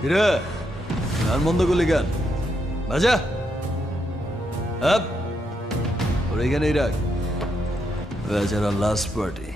কিরে? গান বন্ধ করলি বাজা? আপ। ওর এইখানেই রাখ। লাস্ট পার্টি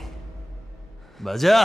বাজা?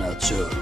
নাচো।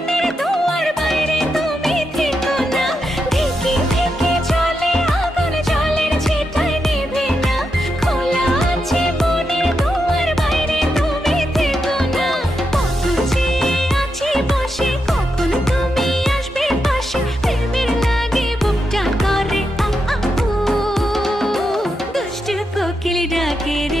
it is.